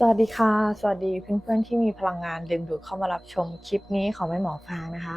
สวัสดีค่ะ สวัสดีเพื่อนๆที่มีพลังงานดึงดูดเข้ามารับชมคลิปนี้ของแม่หมอฟางนะคะ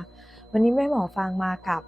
วันนี้แม่หมอฟางมากับ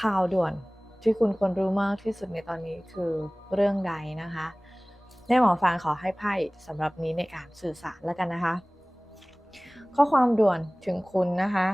ข่าวด่วนที่คุณควรรู้มากที่สุดในตอนนี้คือเรื่องใดนะคะแม่หมอฟางขอให้ไพ่สำหรับนี้ในการสื่อสารแล้วกันนะคะ ข้อความด่วนถึงคุณนะคะ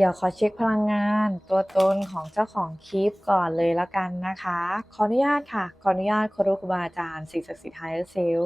เดี๋ยวขอเช็คพลังงาน ตัวตนของเจ้าของคลิปก่อนเลยละกันนะคะ ขออนุญาตค่ะ ขออนุญาตครูครูบาอาจารย์สิ่งศักดิ์สิทธิ์ไฮเซล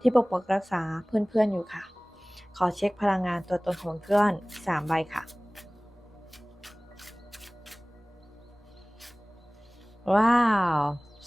ที่ปกปักรักษาเพื่อนๆอยู่ค่ะ ขอเช็คพลังงานตัวตนของเพื่อนสามใบค่ะ ว้าว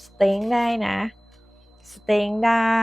สเต็งได้นะ สเต็งได้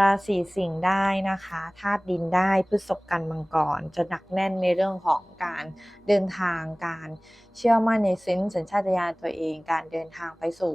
ราศีสิงห์ได้นะคะธาตุดินได้พฤษภกันมังกร จะหนักแน่นในเรื่องของการเดินทางการเชื่อมั่นในเซนส์สัญชาตญาณตัวเอง การเดินทางไปสู่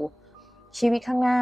ชีวิตข้างหน้า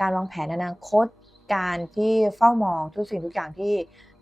การวางแผนอนาคต การที่เฝ้ามองทุกสิ่งทุกอย่างที่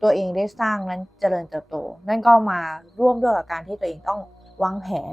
ตัวเองได้สร้างนั้นเจริญเติบโต นั่นก็มาร่วมด้วยกับการที่ตัวเองต้องวางแผน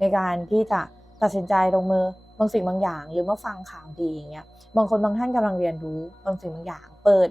ในการที่จะตัดสินใจลงมือบางสิ่งบางอย่าง หรือเมื่อฟังข่าวดีอย่างเงี้ยบางคนบางท่านกำลังเรียนรู้บางสิ่งบางอย่าง เปิด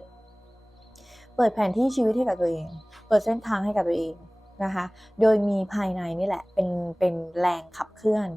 เปิดแผนที่ชีวิตให้กับตัวเอง เปิดเส้นทางให้กับตัวเองนะคะ โดยมีภายในนี่แหละ เป็นเป็นแรงขับเคลื่อน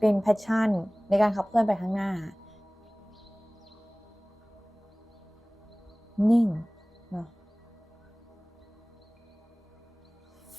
เป็นแพชชั่นในการขับเคลื่อนไปข้างหน้า นิ่งนะ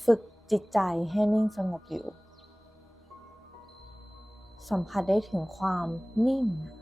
ฝึกจิตใจให้นิ่งสงบอยู่ สัมผัสได้ถึงความนิ่งน้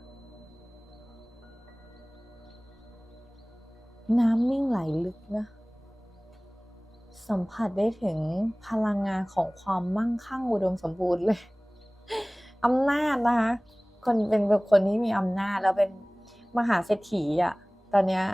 น้ำนิ่งไหลลึกนะ สัมผัสได้ถึงพลังงานของความมั่งคั่งอุดมสมบูรณ์เลยอำนาจนะคะ คนเป็นแบบคนที่มีอำนาจแล้วเป็นมหาเศรษฐีอะ ตอนเนี้ย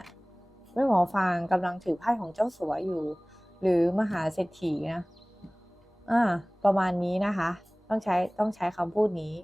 แม่หมอฟางกำลังถือไพ่ของเจ้าสัวอยู่ หรือมหาเศรษฐีนะอ่าประมาณนี้นะคะ ต้องใช้ต้องใช้คำพูดนี้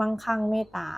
มั่งคั่งเมตตา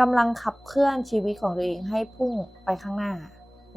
กำลังขับเคลื่อนชีวิตของตัวเองให้พุ่งไปข้างหน้า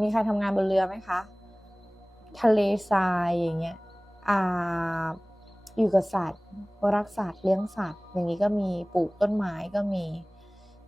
มีใครทำงานบนเรือไหมคะ ทะเลทรายอย่างเงี้ยอ่าอยู่กับสัตว์รักสัตว์เลี้ยงสัตว์ อย่างนี้ก็มีปลูกต้นไม้ก็มี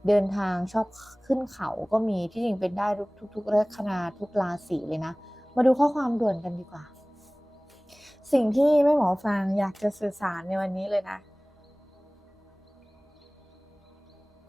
เดินทางชอบขึ้นเขาก็มีที่จริงเป็นได้ทุกทุกลัคนาทุกราศีเลยนะ มาดูข้อความด่วนกันดีกว่า สิ่งที่แม่หมอฟังอยากจะสื่อสารในวันนี้เลยนะ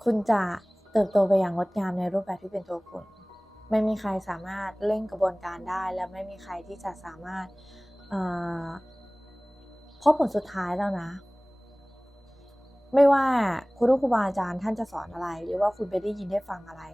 คุณจะเติบโตไปอย่างงดงามในรูปแบบที่เป็นตัวคุณ ไม่มีใครสามารถเร่งกระบวนการได้ และไม่มีใครที่จะสามารถเอ่อพบผลสุดท้ายแล้วนะ ไม่ว่าครูครูบาอาจารย์ท่านจะสอนอะไร หรือว่าคุณไปได้ยินได้ฟังอะไร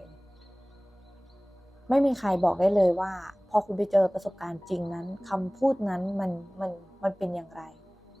ไม่มีใครบอกได้เลยว่า พอคุณไปเจอประสบการณ์จริงนั้นคำพูดนั้นมันมันมันเป็นอย่างไร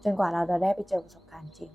จนกว่าเราจะได้ไปเจอประสบการณ์จริง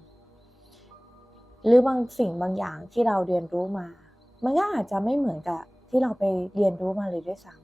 หรือบางสิ่งบางอย่างที่เราเรียนรู้มา มันก็อาจจะไม่เหมือนกับ ที่เราไปเรียนรู้มาเลยด้วยซ้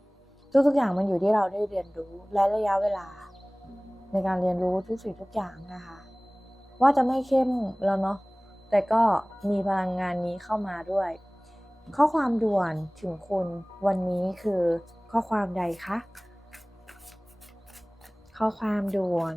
ำทุกๆอย่างมันอยู่ที่เราได้เรียนรู้และระยะเวลา ในการเรียนรู้ทุกสิ่งทุกอย่างนะคะ ว่าจะไม่เข้มแล้วเนาะแต่ก็มีพลังงานนี้เข้ามาด้วย ข้อความด่วนถึงคุณวันนี้คือข้อความใดคะข้อความด่วน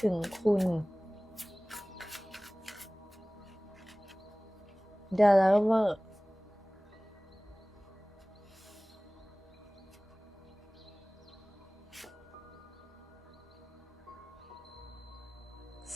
ถึงคุณ The Lover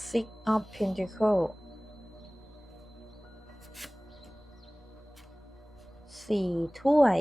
Six of Pentacles สี่ถ้วย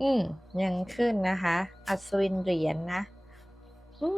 อืม ยังขึ้นนะคะ อัศวินเหรียญนนะ อื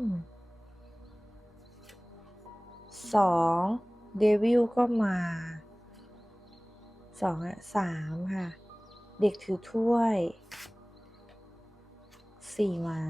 มสองเดวิลก็มาสองอะสามค่ะ เด็กถือถ้วยสี่ไม้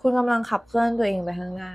คุณกำลังขับเคลื่อนตัวเองไปข้างหน้า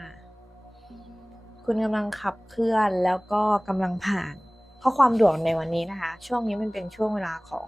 คุณกำลังขับเคลื่อนแล้วก็กำลังผ่าน ข้อความด่วนในวันนี้นะคะ ช่วงนี้มันเป็นช่วงเวลาของ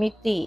มิติ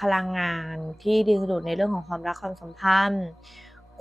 พลังงานที่ดึงดูดในเรื่องของความรักความสัมพันธ์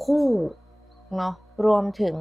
คู่เนาะรวมถึง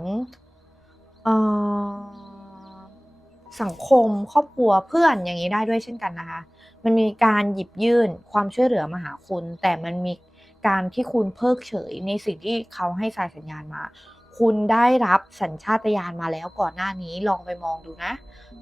สังคมครอบครัวเพื่อนอย่างนี้ได้ด้วยเช่นกันนะคะ มันมีการหยิบยื่นความช่วยเหลือมาหาคุณ แต่มันมี การที่คุณเพิกเฉยในสิ่งที่เขาให้สายสัญญาณมา คุณได้รับสัญชาตญาณมาแล้วก่อนหน้านี้ลองไปมองดูนะ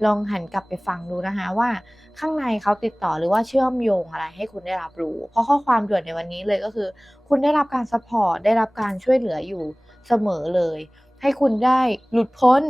ลองหันกลับไปฟังดูนะคะว่า ข้างในเขาติดต่อหรือว่าเชื่อมโยงอะไรให้คุณได้รับรู้ เพราะข้อความด่วนในวันนี้เลยก็คือ คุณได้รับการซัพพอร์ตได้รับการช่วยเหลืออยู่เสมอเลยให้คุณได้หลุดพ้น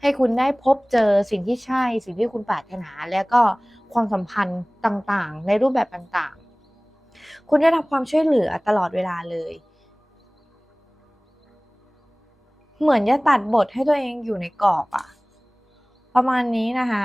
ให้คุณได้พบเจอสิ่งที่ใช่ สิ่งที่คุณปรารถนา แล้วก็ความสัมพันธ์ต่างๆ ในรูปแบบต่างๆ คุณได้รับความช่วยเหลือตลอดเวลาเลย เหมือนจะตัดบทให้ตัวเองอยู่ในกรอบอะประมาณนี้นะคะ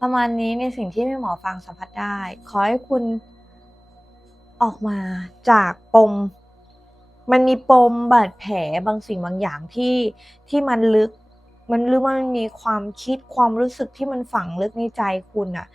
ประมาณนี้ในสิ่งที่แม่หมอฟังสัมผัสได้ ขอให้คุณออกมาจากปม มันมีปมบาดแผลบางสิ่งบางอย่างที่ที่มันลึก มันหรือมันมีความคิดความรู้สึกที่มันฝังลึกในใจคุณอะ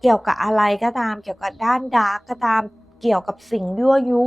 เกี่ยวกับอะไรก็ตาม เกี่ยวกับด้านดาร์กก็ตาม เกี่ยวกับสิ่งยั่วยุ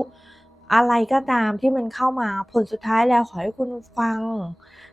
อะไรก็ตามที่มันเข้ามาผลสุดท้ายแล้วขอให้คุณฟัง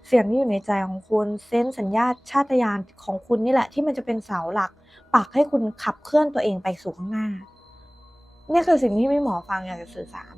เสียงที่อยู่ในใจของคุณเซนสัญญาชาตญาณของคุณนี่แหละที่มันจะเป็นเสาหลักปักให้คุณขับเคลื่อนตัวเองไปสู่ข้างหน้านี่คือสิ่งที่ไม่หมอฟังอยากจะสื่อสาร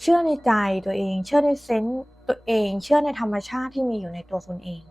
เชื่อในใจตัวเอง เชื่อในเซนส์ตัวเอง เชื่อในธรรมชาติที่มีอยู่ในตัวคุณเอง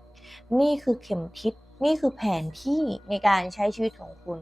นี่คือเข็มทิศ นี่คือแผนที่ในการใช้ชีวิตของคุณ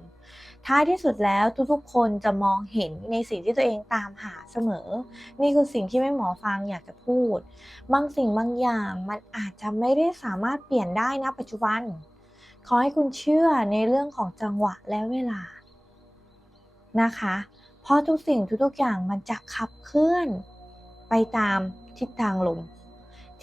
ท้ายที่สุดแล้วทุกๆ คนจะมองเห็นในสิ่งที่ตัวเองตามหาเสมอ นี่คือสิ่งที่แม่หมอฟังอยากจะพูด บางสิ่งบางอย่างมันอาจจะไม่ได้สามารถเปลี่ยนได้นะปัจจุบัน ขอให้คุณเชื่อในเรื่องของจังหวะและเวลานะคะ เพราะทุกสิ่งทุกๆอย่างมันจะขับเคลื่อน ไปตามทิศทางลม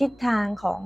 ทิศทางของ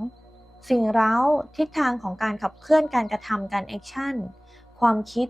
สิ่งเร้าทิศทางของการขับเคลื่อนการกระทำการแอคชั่น ความคิด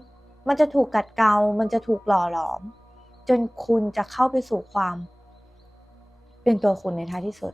มันจะถูกกัดเกา มันจะถูกหล่อหลอม จนคุณจะเข้าไปสู่ความ เป็นตัวคุณในท้ายที่สุด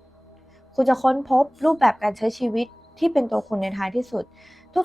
คุณจะค้นพบรูปแบบการใช้ชีวิตที่เป็นตัวคุณในท้ายที่สุด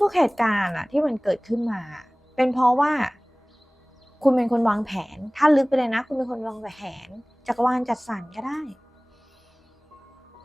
ทุกๆเหตุการณ์อะที่มันเกิดขึ้นมา เป็นเพราะว่า คุณเป็นคนวางแผน ถ้าลึกไปเลยนะ คุณเป็นคนวางแผนจักรวาลจัดสรรก็ได้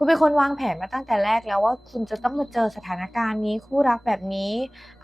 คุณเป็นคนวางแผนมาตั้งแต่แรกแล้วว่าคุณจะต้องมาเจอสถานการณ์นี้คู่รักแบบนี้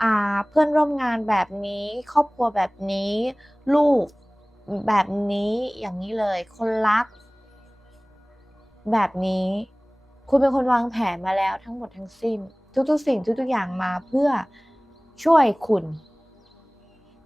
อ่าเพื่อนร่วมงานแบบนี้ ครอบครัวแบบนี้ ลูกแบบนี้อย่างนี้เลย คนรัก แบบนี้ คุณเป็นคนวางแผนมาแล้วทั้งหมดทั้งสิ้น ทุกๆ สิ่งทุกๆอย่างมาเพื่อช่วยคุณ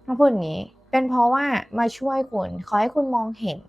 ต้องพูดอย่างนี้ เป็นเพราะว่ามาช่วยคุณ ขอให้คุณมองเห็น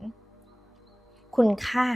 คุณค่า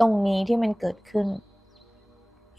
ตรงนี้ที่มันเกิดขึ้น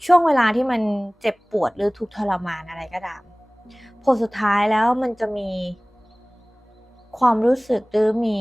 ช่วงเวลาที่มันเจ็บปวดหรือทุกข์ทรมานอะไรก็ตามผลสุดท้ายแล้วมันจะมี ความรู้สึกหรือมี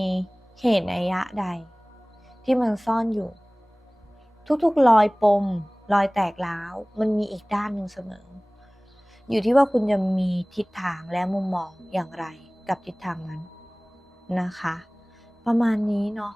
เหตุนัยยะใด ที่มันซ่อนอยู่ ทุกๆรอยปม รอยแตกร้าว มันมีอีกด้านหนึ่งเสมอ อยู่ที่ว่าคุณจะมีทิศทางและมุมมองอย่างไรกับทิศทางนั้นนะคะ ประมาณนี้เนาะ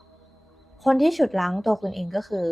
คนที่ฉุดล้างตัวคุณเองก็คือ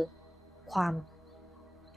ความ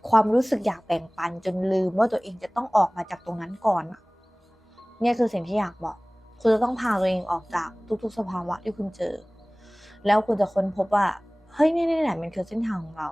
ความรู้สึกอยากแบ่งปันจนลืมว่าตัวเองจะต้องออกมาจากตรงนั้นก่อนอะเนี่ยคือสิ่งที่อยากบอก คุณจะต้องพาตัวเองออกจากทุกๆ สภาวะที่คุณเจอ แล้วคุณจะค้นพบว่า เฮ้ยนี่นี่แหละมันคือเส้นทางของเรา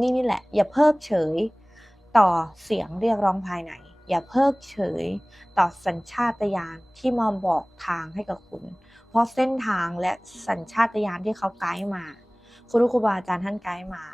นี่นี่แหละ อย่าเพิกเฉยต่อเสียงเรียกร้องภายใน อย่าเพิกเฉยต่อสัญชาตญาณที่มาบอกทางให้กับคุณ เพราะเส้นทางและสัญชาตญาณที่เขาไกด์มา ครูครูบาอาจารย์ท่านไกด์มา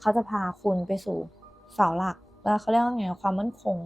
เขาจะพาคุณไปสู่เสาหลักแล้วเขาเรียกว่าไงความมั่นคง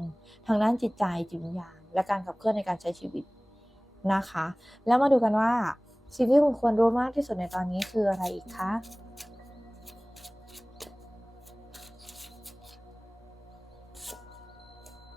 ทางด้านจิตใจจิตวิญญาณและการขับเคลื่อนในการใช้ชีวิตนะคะ แล้วมาดูกันว่าสิ่งที่คุณควรรู้มากที่สุดในตอนนี้คืออะไรอีกคะ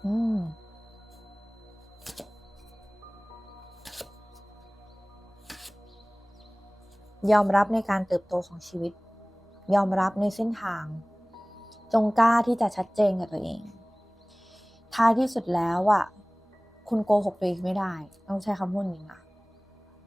อืม ยอมรับในการเติบโตของชีวิต ยอมรับในเส้นทาง จงกล้าที่จะชัดเจนกับตัวเอง ท้ายที่สุดแล้วอะคุณโกหกตัวเองไม่ได้ ต้องใช้คำพูดนี้นะ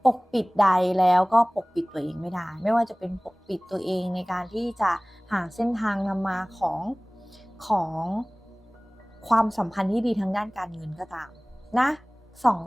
ปกปิดใดแล้วก็ปกปิดตัวเองไม่ได้ ไม่ว่าจะเป็นปกปิดตัวเองในการที่จะหาเส้นทางนำมาของของความสัมพันธ์ที่ดีทางด้านการเงินก็ตาม นะสอง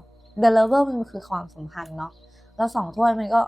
the level มันคือความสัมพันธ์เนาะแล้วสองถ้วยมันก็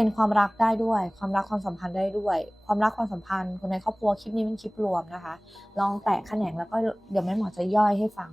เป็นความรักได้ด้วย ความรักความสัมพันธ์ได้ด้วย ความรักความสัมพันธ์คนในครอบครัวคลิปนี้เป็นคลิปรวมนะคะ ลองแตะแขนงแล้วก็เดี๋ยวแม่หมอจะย่อยให้ฟัง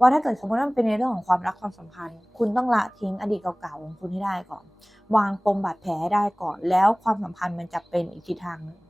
ว่าถ้าเกิดสมมติว่ามันเป็นในเรื่องของความรักความสัมพันธ์ คุณต้องละทิ้งอดีตเก่าๆของคุณให้ได้ก่อน วางปมบาดแผลให้ได้ก่อน แล้วความสัมพันธ์มันจะเป็นอีกทิศทางหนึ่ง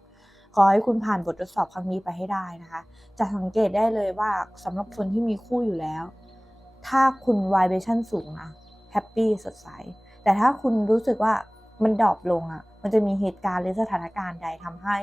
ขอให้คุณผ่านบททดสอบครั้งนี้ไปให้ได้นะคะ จะสังเกตได้เลยว่าสำหรับคนที่มีคู่อยู่แล้ว ถ้าคุณ vibration สูงนะแฮปปี้สดใส แต่ถ้าคุณรู้สึกว่า มันดรอปลงอะ่ะ มันจะมีเหตุการณ์หรือสถานการณ์ใดทำให้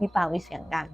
มีปากมีเสียงกัน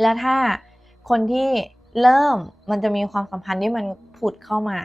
แล้วถ้าคนที่เริ่มมันจะมีความสัมพันธ์ที่มันผุดเข้ามา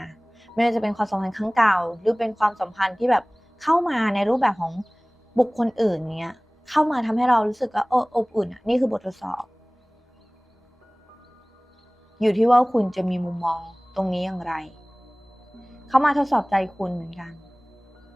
ไม่ว่าจะเป็นความสัมพันธ์ครั้งเก่า หรือเป็นความสัมพันธ์ที่แบบเข้ามาในรูปแบบของบุคคลอื่นเนี้ย เข้ามาทำให้เรารู้สึกว่าโอ้อบอุ่นอะนี่คือบททดสอบ อยู่ที่ว่าคุณจะมีมุมมองตรงนี้อย่างไร เขามาทดสอบใจคุณเหมือนกัน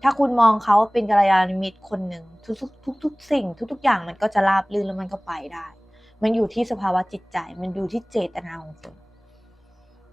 ถ้าคุณมองเขาเป็นกัลยาณมิตรคนหนึ่งทุกๆทุกทุกสิ่ง ทุก ๆ อย่างมันก็จะราบรื่นแล้วมันก็ไปได้ มันอยู่ที่สภาวะจิตใจ มันอยู่ที่เจตนาของคุณ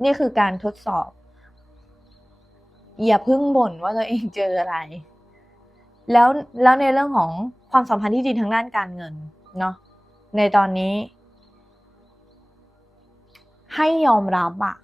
นี่คือการทดสอบ อย่าเพิ่งบ่นว่าตัวเองเจออะไร แล้วแล้วในเรื่องของความสัมพันธ์ที่ดีทางด้านการเงินเนาะในตอนนี้ ให้ยอมรับอะ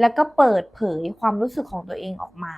แล้วก็เปิดเผยความรู้สึกของตัวเองออกมา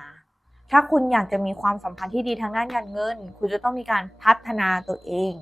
ถ้าคุณอยากจะมีความสัมพันธ์ที่ดีทางด้านการเงิน คุณจะต้องมีการพัฒนาตัวเอง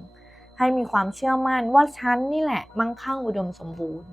ให้มีความเชื่อมั่นว่าฉันนี่แหละมั่งคั่งอุดมสมบูรณ์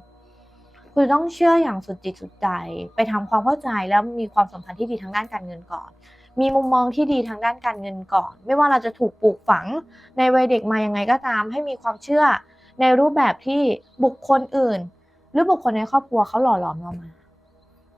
คุณต้องเชื่ออย่างสุดจิตสุดใจ ไปทำความเข้าใจแล้วมีความสัมพันธ์ที่ดีทางด้านการเงินก่อน มีมุมมองที่ดีทางด้านการเงินก่อน ไม่ว่าเราจะถูกปลูกฝังในวัยเด็กมายังไงก็ตาม ให้มีความเชื่อในรูปแบบที่บุคคลอื่น หรือบุคคลในครอบครัวเขาหล่อหลอมเรามา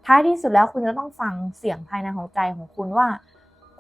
ท้ายที่สุดแล้วคุณจะต้องฟังเสียงภายในของใจของคุณว่า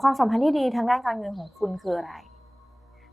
ความสัมพันธ์ที่ดีทางด้านการเงินของคุณคืออะไร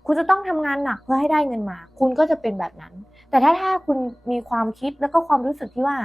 คุณจะต้องทำงานหนักเพื่อให้ได้เงินมา คุณก็จะเป็นแบบนั้น แต่ถ้าถ้าคุณมีความคิดแล้วก็ความรู้สึกที่ว่า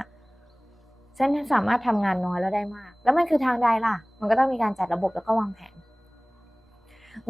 ฉันสามารถทำงานน้อยแล้วได้มาก แล้วมันคือทางใดล่ะ มันก็ต้องมีการจัดระบบแล้วก็วางแผน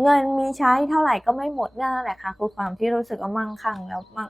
เงินมีใช้เท่าไหร่ก็ไม่หมดนั่นแหละค่ะคือความที่รู้สึกว่ามั่งคั่งแล้วมั่ง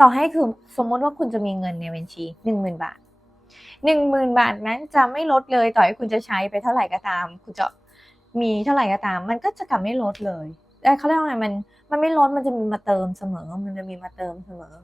ต่อให้คือสมมติว่าคุณจะมีเงินในบัญชีหนึ่งหมื่นบาท หนึ่งหมื่นบาทนั้นจะไม่ลดเลยต่อให้คุณจะใช้ไปเท่าไหร่ก็ตาม คุณจะมีเท่าไหร่ก็ตาม มันก็จะกลับไม่ลดเลยแต่เขาเรียกว่าไงมันมันไม่ลดมันจะมีมาเติมเสมอ มันจะมีมาเติมเสมอ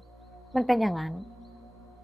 มันเป็นอย่างนั้น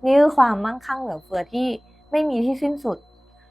นี่คือความมั่งคั่งเหลือเฟือที่ไม่มีที่สิ้นสุด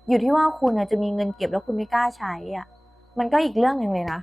อยู่ที่ว่าคุณจะมีเงินเก็บแล้วคุณไม่กล้าใช้อะมันก็อีกเรื่องหนึ่งเลยนะ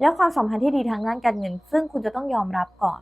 แล้วความสัมพันธ์ที่ดีทางด้านการเงิน ซึ่งคุณจะต้องยอมรับก่อน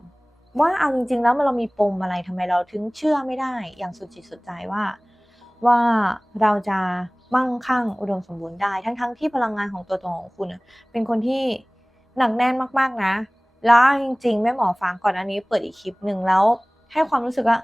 ว่าเอาจริง ๆ แล้วมันเรามีปมอะไรทำไมเราถึงเชื่อไม่ได้อย่างสุดจิตสุดใจว่า ว่าเราจะมั่งคั่งอุดมสมบูรณ์ได้ ทั้งๆที่พลังงานของตัวตนของคุณเป็นคนที่หนักแน่นมากๆนะ แล้วจริง ๆ แม่หมอฟังก่อนอันนี้เปิดอีกคลิปหนึ่งแล้ว ให้ความรู้สึกว่า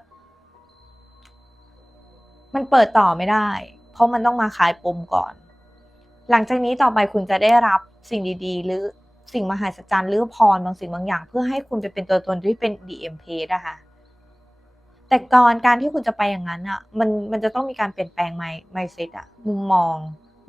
มันเปิดต่อไม่ได้ เพราะมันต้องมาขายปมก่อน หลังจากนี้ต่อไปคุณจะได้รับสิ่งดี ๆ หรือ สิ่งมหัศจรรย์หรือพรบางสิ่งบางอย่าง เพื่อให้คุณไปเป็นตัวตนที่เป็น DMP นะคะแต่ก่อนการที่คุณจะไปอย่างนั้นอะ มันมันจะต้องมีการเปลี่ยนแปลงไมไมเซ็ตอะมุมมอง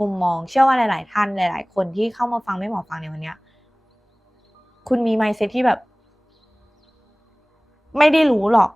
มุมมอง เชื่อว่าหลาย ๆ ท่านหลาย ๆ คนที่เข้ามาฟังไม่หมอฟังในวันเนี้ยคุณมีไมเซ็ตที่แบบ ไม่ได้รู้หรอก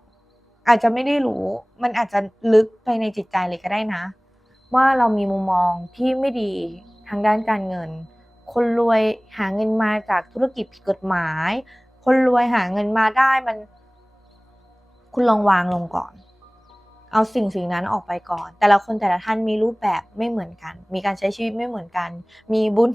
อาจจะไม่ได้รู้ มันอาจจะลึกไปในจิตใจเลยก็ได้นะ ว่าเรามีมุมมองที่ไม่ดีทางด้านการเงิน คนรวยหาเงินมาจากธุรกิจผิดกฎหมาย คนรวยหาเงินมาได้มัน คุณลองวางลงก่อน เอาสิ่งสิ่งนั้นออกไปก่อน แต่ละคนแต่ละท่านมีรูปแบบไม่เหมือนกัน มีการใช้ชีวิตไม่เหมือนกัน มีบุญ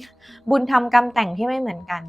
บุญทำกรรมแต่งที่ไม่เหมือนกัน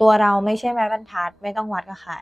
ตัวเราไม่ใช่แม่บรรทัดไม่ต้องวัดกับใคร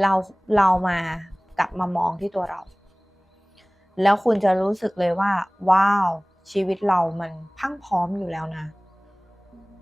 เราเรามากลับมามองที่ตัวเรา แล้วคุณจะรู้สึกเลยว่า ว้าว ชีวิตเรามันพังพร้อมอยู่แล้วนะ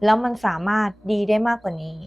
แล้วมันสามารถดีได้มากกว่านี้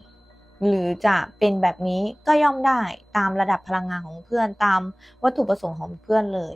หรือจะเป็นแบบนี้ก็ย่อมได้ตามระดับพลังงานของเพื่อนตามวัตถุประสงค์ของเพื่อนเลย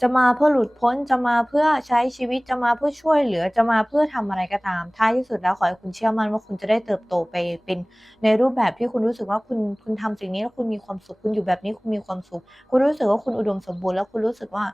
จะมาเพื่อหลุดพ้นจะมาเพื่อใช้ชีวิตจะมาเพื่อช่วยเหลือจะมาเพื่อทำอะไรก็ตามท้ายที่สุดแล้วขอให้คุณเชื่อมั่นว่าคุณจะได้เติบโตไปเป็นในรูปแบบที่คุณรู้สึกว่าคุณคุณทำสิ่งนี้แล้วคุณมีความสุขคุณอยู่แบบนี้คุณมีความสุข คุณรู้สึกว่าคุณอุดมสมบูรณ์แล้วคุณรู้สึกว่า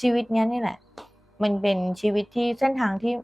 ชีวิตนี้นี่แหละ มันเป็นชีวิตที่เส้นทางที่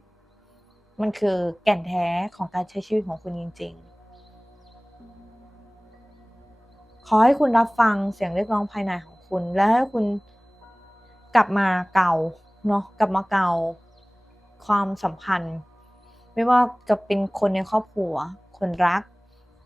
มันคือแก่นแท้ของการใช้ชีวิตของคุณจริง ๆ ขอให้คุณรับฟังเสียงเรียกร้องภายในของคุณ และให้คุณกลับมาเก่าเนาะกลับมาเก่าความสัมพันธ์ ไม่ว่าจะเป็นคนในครอบครัว คนรัก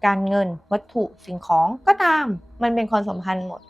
การเงินวัตถุสิ่งของก็ตาม มันเป็นความสัมพันธ์หมด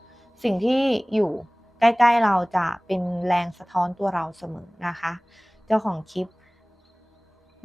สิ่งที่อยู่ ใกล้ๆเราจะเป็นแรงสะท้อนตัวเราเสมอนะคะ เจ้าของคลิป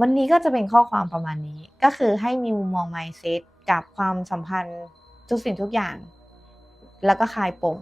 วันนี้ก็จะเป็นข้อความประมาณนี้ ก็คือให้มีมุมมอง mindset กับความสัมพันธ์ทุกสิ่งทุกอย่าง แล้วก็คลายปม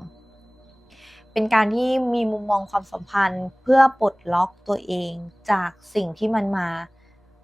เป็นการที่มีมุมมองความสัมพันธ์เพื่อปลดล็อกตัวเองจากสิ่งที่มันมา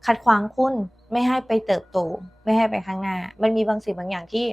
ขัดขวางคุณไม่ให้ไปเติบโต ไม่ให้ไปข้างหน้า มันมีบางสิ่งบางอย่างที่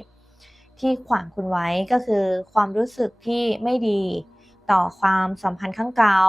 ที่ขวางคุณไว้ก็คือ ความรู้สึกที่ไม่ดีต่อความสัมพันธ์ข้างเก่า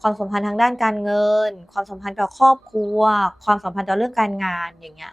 ความสัมพันธ์ทางด้านการเงิน ความสัมพันธ์ต่อครอบครัว ความสัมพันธ์ต่อเรื่องการงานอย่างเงี้ย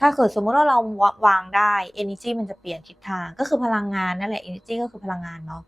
ถ้าเกิดสมมุติว่าเราวางได้ energy มันจะเปลี่ยนทิศทาง ก็คือพลังงานนั่นแหละ energy ก็คือพลังงานเนาะ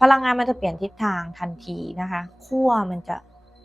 พลังงานมันจะเปลี่ยนทิศทางทันทีนะคะ ขั้วมันจะ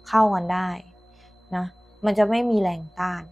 เข้ากันได้นะ มันจะไม่มีแรงต้าน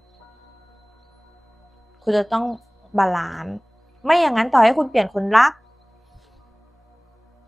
คุณจะต้องบาลานซ์ ไม่อย่างนั้นต่อให้คุณเปลี่ยนคนรัก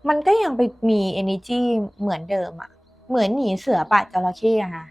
มันก็ยังไปมี energy เหมือนเดิมอะเหมือนหนีเสือป่าจระเข้อะค่ะ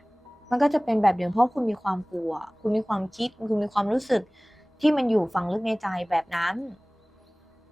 มันก็จะเป็นแบบเดิมเพราะคุณมีความกลัว คุณมีความคิด คุณมีความรู้สึกที่มันอยู่ฝังลึกในใจแบบนั้น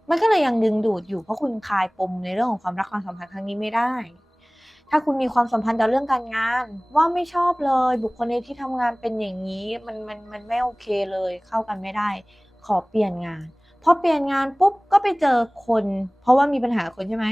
มันก็เลยยังดึงดูดอยู่เพราะคุณคลายปมในเรื่องของความรักความสัมพันธ์ครั้งนี้ไม่ได้ ถ้าคุณมีความสัมพันธ์ต่อเรื่องการงาน ว่าไม่ชอบเลย บุคคลในที่ทำงานเป็นอย่างนี้ มันมันมันไม่โอเคเลย เข้ากันไม่ได้ ขอเปลี่ยนงาน พอเปลี่ยนงานปุ๊บก็ไปเจอคน เพราะว่ามีปัญหาคนใช่ไหม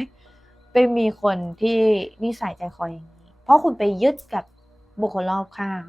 ไปมีคนที่นิสัยใจคออย่างนี้ เพราะคุณไปยึดกับบุคคลรอบข้าง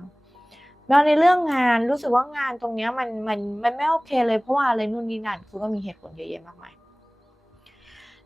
แล้วในเรื่องงานรู้สึกว่างานตรงนี้มันมันมันไม่โอเคเลยเพราะว่าอะไรนู่นนี่นั่นคุณก็มีเหตุผลเยอะแยะมากมาย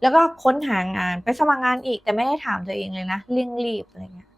แล้วก็ค้นหางานไปสมัครงานอีกแต่ไม่ได้ถามตัวเองเลยนะเร่งรีบอะไรเงี้ย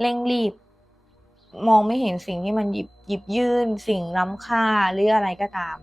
เร่งรีบ มองไม่เห็นสิ่งที่มันหยิบหยิบยื่น สิ่งล้ำค่าหรืออะไรก็ตาม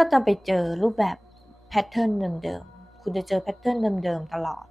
ก็จะไปเจอรูปแบบแพทเทิร์นเดิมๆ คุณจะเจอแพทเทิร์นเดิมๆ ตลอด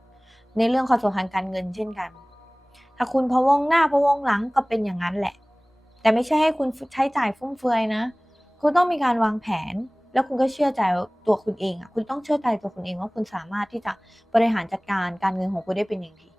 ในเรื่องความสัมพันธ์การเงินเช่นกัน ถ้าคุณพะวงหน้าพะวงหลังก็เป็นอย่างนั้นแหละ แต่ไม่ใช่ให้คุณใช้จ่ายฟุ่มเฟือยนะ คุณต้องมีการวางแผน แล้วคุณก็เชื่อใจตัวคุณเองอะ คุณต้องเชื่อใจตัวคุณเองว่าคุณสามารถที่จะบริหารจัดการการเงินของคุณได้เป็นอย่างดี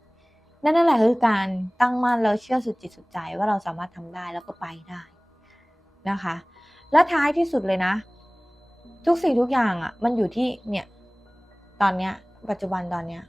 นั่นแหละคือการตั้งมั่นแล้วเชื่อสุดจิตสุดใจว่าเราสามารถทำได้แล้วก็ไปได้นะคะ และท้ายที่สุดเลยนะ ทุกสิ่งทุกอย่างอะ มันอยู่ที่เนี่ย ตอนเนี้ย ปัจจุบันตอนเนี้ย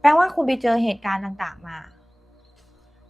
แปลว่าคุณไปเจอเหตุการณ์ต่างๆมา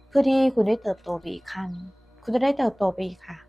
เพื่อที่คุณได้เติบโตไปอีกขั้น คุณจะได้เติบโตไปอีกค่ะ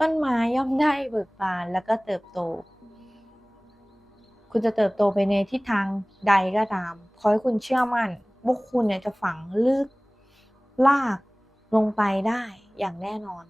ต้นไม้ย่อมได้เบิกบานแล้วก็เติบโต คุณจะเติบโตไปในทิศทางใดก็ตาม ขอให้คุณเชื่อมั่นว่าคุณเนี่ยจะฝังลึกลากลงไปได้อย่างแน่นอน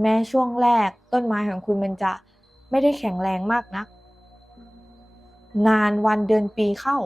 แม้ช่วงแรกต้นไม้ของคุณมันจะไม่ได้แข็งแรงมากนัก นานวันเดือนปีเข้า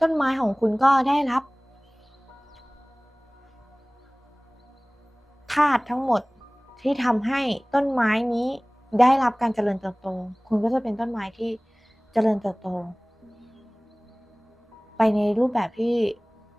ต้นไม้ของคุณก็ได้รับธาตุทั้งหมดที่ทำให้ต้นไม้นี้ได้รับการเจริญเติบโต คุณก็จะเป็นต้นไม้ที่เจริญเติบโต ไปในรูปแบบที่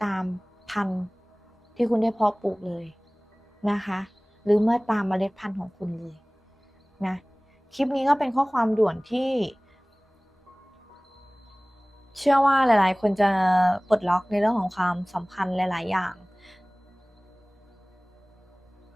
ตามพันธุ์ที่คุณได้เพาะปลูกเลยนะคะ หรือเมื่อตามเมล็ดพันธุ์ของคุณเลยนะคลิปนี้ก็เป็นข้อความด่วนที่ เชื่อว่าหลาย ๆ คนจะปลดล็อกในเรื่องของความสัมพันธ์หลาย ๆ อย่าง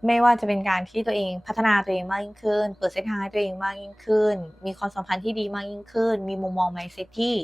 ไม่ว่าจะเป็นการที่ตัวเองพัฒนาตัวเองมากยิ่งขึ้น เปิดเส้นทางให้ตัวเองมากยิ่งขึ้น มีความสัมพันธ์ที่ดีมากยิ่งขึ้น มีมุมมอง mindset ที่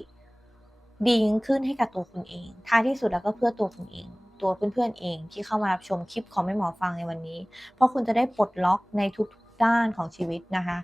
ดียิ่งขึ้นให้กับตัวคุณเอง ท้ายที่สุดแล้วก็เพื่อตัวคุณเอง ตัวเพื่อนๆเอง ที่เข้ามารับชมคลิปของแม่หมอฟังในวันนี้ เพราะคุณจะได้ปลดล็อกในทุกๆด้านของชีวิตนะคะ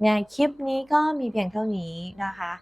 เนี่ยคลิปนี้ก็มีเพียงเท่านี้นะคะ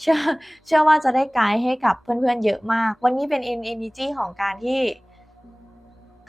เชื่อเชื่อว่าจะได้ไกด์ให้กับเพื่อนๆเยอะมาก วันนี้เป็น energy ของการที่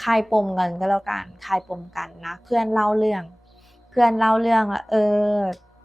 คลายปมกันก็แล้วกันคลายปมกันนะ เพื่อนเล่าเรื่อง เพื่อนเล่าเรื่องว่าเออ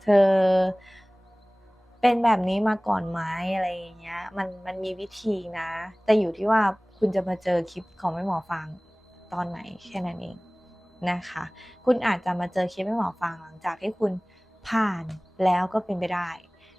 เธอ เป็นแบบนี้มาก่อนไหมอะไรอย่างเงี้ย มันมันมีวิธีนะ แต่อยู่ที่ว่าคุณจะมาเจอคลิปของแม่หมอฟังตอนไหนแค่นั้นเองนะคะ คุณอาจจะมาเจอคลิปแม่หมอฟังหลังจากที่คุณผ่านแล้วก็เป็นไปได้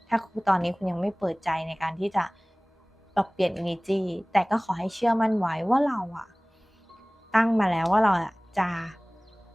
ถ้าตอนนี้คุณยังไม่เปิดใจในการที่จะปรับเปลี่ยน energy แต่ก็ขอให้เชื่อมั่นไว้ว่าเราอะตั้งมาแล้วว่าเราอะจะ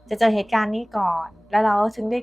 จะเจอเหตุการณ์นี้ก่อน แล้วเราถึงได้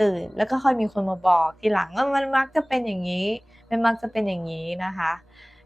ตื่น แล้วก็ค่อยมีคนมาบอกทีหลังว่ามันมักจะเป็นอย่างนี้ มันมักจะเป็นอย่างนี้นะคะ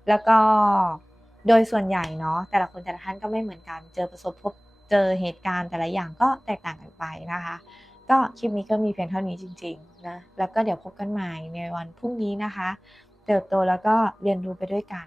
แล้วก็ โดยส่วนใหญ่เนาะแต่ละคนแต่ละท่านก็ไม่เหมือนกัน เจอประสบพบเจอเหตุการณ์แต่ละอย่างก็แตกต่างกันไปนะคะ ก็คลิปนี้ก็มีเพียงเท่านี้จริงๆนะแล้วก็เดี๋ยวพบกันใหม่ในวันพรุ่งนี้นะคะเติบโตแล้วก็เรียนรู้ไปด้วยกัน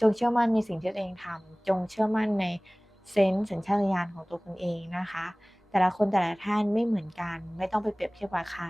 จงเชื่อมั่นในสิ่งที่ตัวเองทำจงเชื่อมั่นในเซนส์สัญชาตญาณของตัวคุณเองนะคะ แต่ละคนแต่ละท่านไม่เหมือนกัน ไม่ต้องไปเปรียบเทียบกับใคร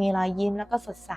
มีรอยยิ้มแล้วก็สดใส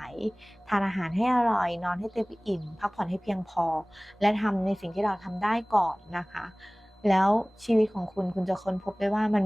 ทานอาหารให้อร่อย นอนให้เต็มอิ่ม พักผ่อนให้เพียงพอ และทำในสิ่งที่เราทำได้ก่อนนะคะ แล้วชีวิตของคุณคุณจะค้นพบได้ว่ามัน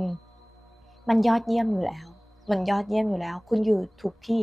มันยอดเยี่ยมอยู่แล้ว มันยอดเยี่ยมอยู่แล้ว คุณอยู่ถูกที่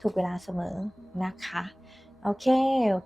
ถูกเวลาเสมอนะคะ โอเค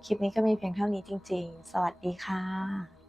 คลิปนี้ก็มีเพียงเท่านี้จริง ๆ สวัสดีค่ะ